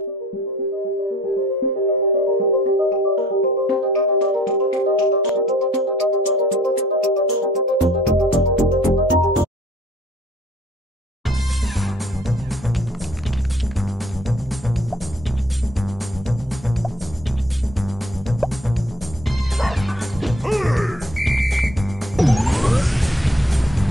you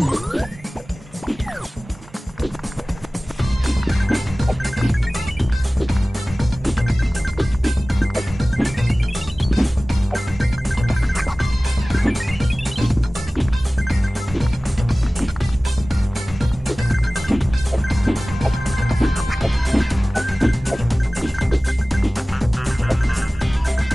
Ooh.